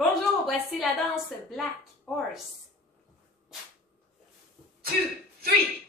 Bonjour, voici la danse Black Horse. Two, three,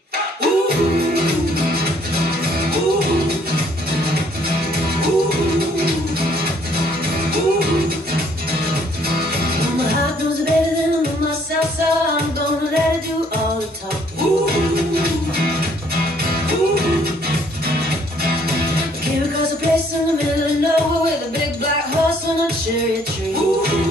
place in the middle of nowhere with a big black horse on a cherry tree. Ooh.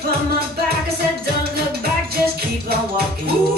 Upon my back. I said, Don't look back, just keep on walking. Ooh.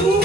Ooh.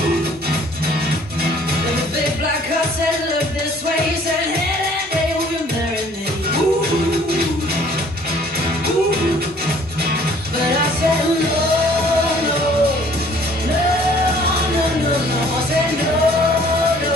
Then the big black horse said, Look this way. He said, Hey, that day will you marry me? Ooh. Ooh. But I said, No, no, no, no, no, no. I said, No, no,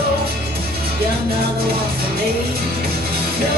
you're not the one for me. No,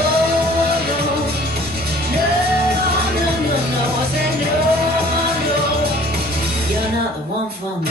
not for me.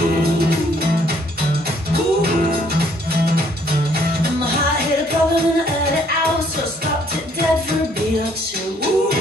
And my heart hit a problem and I let it out, so I stopped it dead for a beat or two. Ooh.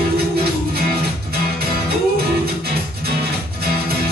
Ooh.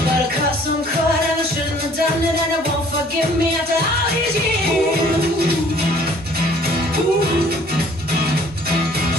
But I caught some caught and I shouldn't have done it, and it won't forgive me after all these years.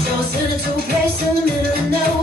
So I sent it to a place in the middle of nowhere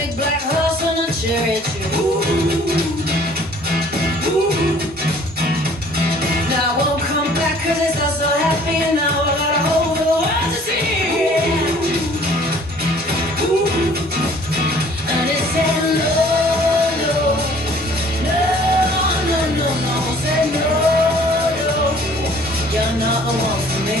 not the one for me.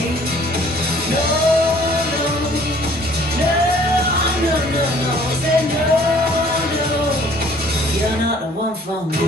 No, no, no, no, no, no. Said no, no, you're not the one for me.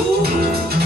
Ooh.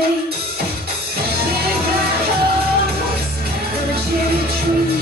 late. Here I go, on a cherry tree.